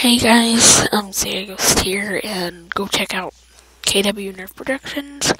Hey guys, I'm Ghost here, and go check out KW Nerf Productions.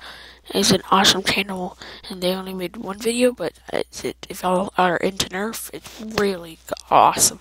It's an awesome channel, and they only made one video, but it, if y'all are into Nerf, it's really awesome.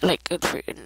Like,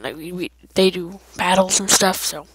like we, we, they do battles and stuff, so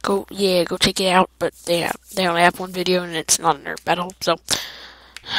go, yeah, go check it out. But they have, they only have one video, and it's not a Nerf battle, so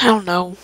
I don't know.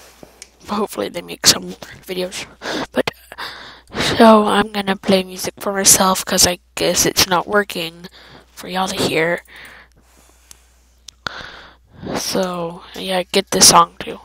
Hopefully, they make some videos, but so I'm gonna play music for myself because I guess it's not working for y'all to hear. So yeah, get this song too.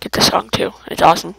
Get this song too. It's awesome.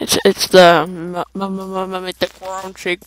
It's it's the the ground shake.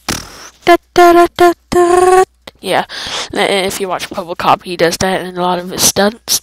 Yeah, if you watch Public Cop, he does that in a lot of his stunts.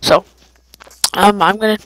So, um, I'm gonna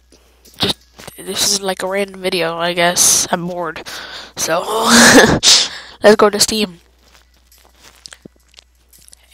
this is like a random video, I guess. I'm bored. So, let's go to Steam.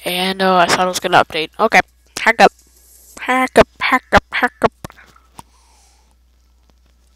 And, oh, I thought it was gonna update. Okay. Hack up. Hack up, hack up, hack up.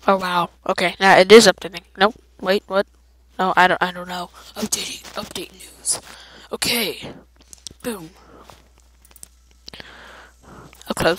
Oh, wow. Okay, now it is updating. Nope. Wait, what? No, I don't, I don't know. Updating, update news. Okay. Boom. Up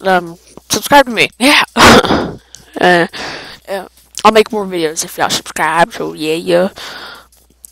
um, subscribe to me. Yeah. uh, uh, I'll make more videos if y'all subscribe. So yeah, yeah.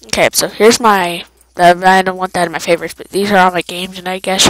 Okay, so here's my. Uh, I don't want that in my favorites, but these are all my games, and I guess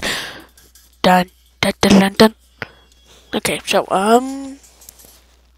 dun dun dun dun. dun. Okay, so um,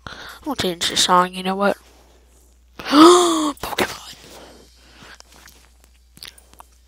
I'm gonna change the song. You know what? Pokemon.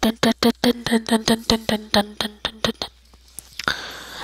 Dun dun dun dun dun dun dun dun dun dun.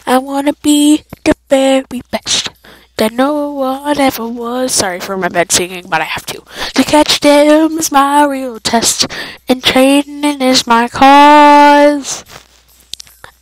I wanna be the very best that no one ever was. Sorry for my bad singing, but I have to. To catch them is my real test, and training is my cause.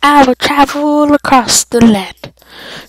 I will travel across the land,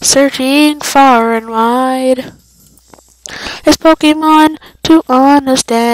searching far and wide. It's Pokemon to understand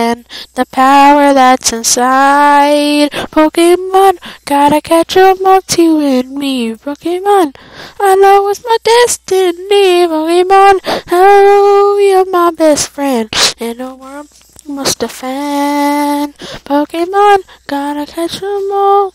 the power that's inside. Pokemon, gotta catch 'em all to and me. Pokemon, I know it's my destiny. Pokemon, oh, you're my best friend. In the world, must defend. Pokemon, gotta catch 'em all.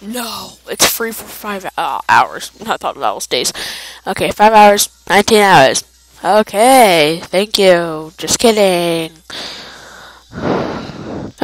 No, it's free for five uh, hours. I thought that was days. Okay, five hours, 19 hours. Okay, thank you. Just kidding.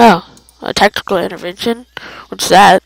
Oh, a tactical intervention? What's that?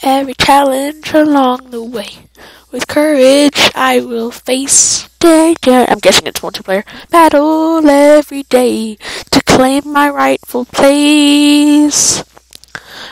Every challenge along the way. With courage, I will face danger. I'm guessing it's multiplayer. Battle every day to claim my rightful place.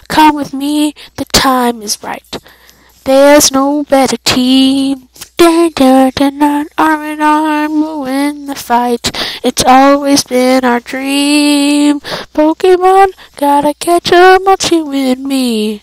Come with me, the time is right. There's no better team. Dun, dun, dun, arm in arm, we'll win the fight. It's always been our dream. Pokemon, gotta catch 'em all to win me.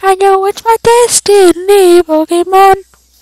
I know it's my destiny, Pokemon.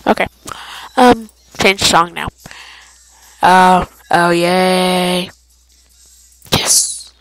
Okay, um, change song now. Oh, oh yay. Yes.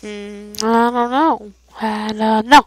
Hmm, I don't know. I don't know.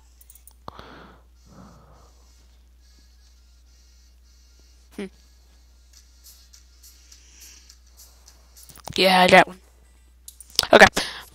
Hmm. Yeah, that one. Okay.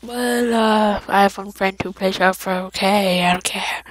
Well, uh, I have one friend who plays for okay, I don't care.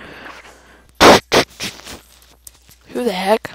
Who the heck?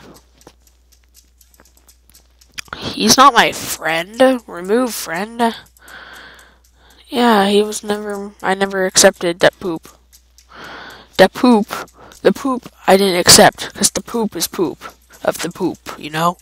He's not my friend. Remove friend. Yeah, he was never. I never accepted that poop. That poop. The poop I didn't accept because the poop is poop of the poop, you know?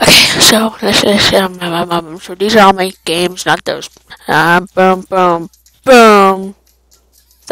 Okay, so let's just um, um, um, um, so these are all my games, not those. Uh, boom, boom, boom.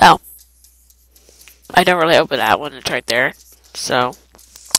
So I don't really open that one. It's right there. So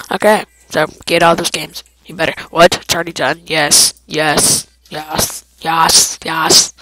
okay, so get all those games. You better. What? It's already done. Yes, yes, yes, yes, yes,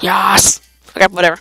yes. Okay, whatever.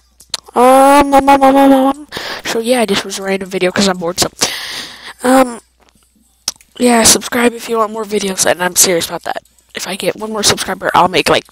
Um, um, um, um, um, um. So yeah, this was a random video because I'm bored. So, um, yeah, subscribe if you want more videos, and I'm serious about that. If I get one more subscriber, I'll make like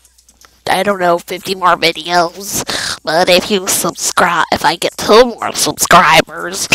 I don't know, 50 more videos. But if you subscribe, if I get two more subscribers,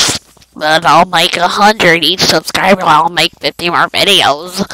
then I'll make a hundred each subscriber. I'll make 50 more videos.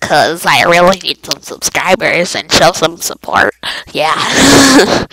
Cause I really need some subscribers and show some support. Yeah.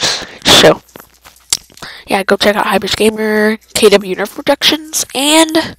so, yeah, go check out Hybrid Gamer, KW Nerf Productions, and,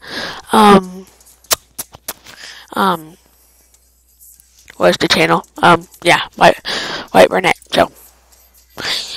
um, um, what's the channel? Um, yeah, White, White Redneck. So,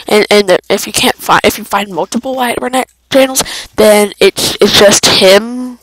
and and the, if you can't find, if you find multiple White Redneck channels, then it's it's just him,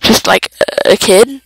just like a, a kid,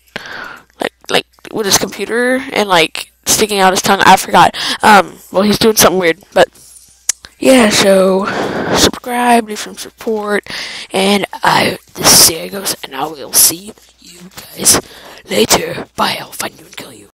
like like with his computer and like sticking out his tongue. I forgot. Um, well, he's doing something weird, but yeah. So subscribe, leave some support, and I this is Sagos, and I will see you guys later. Bye. I'll find you and kill you.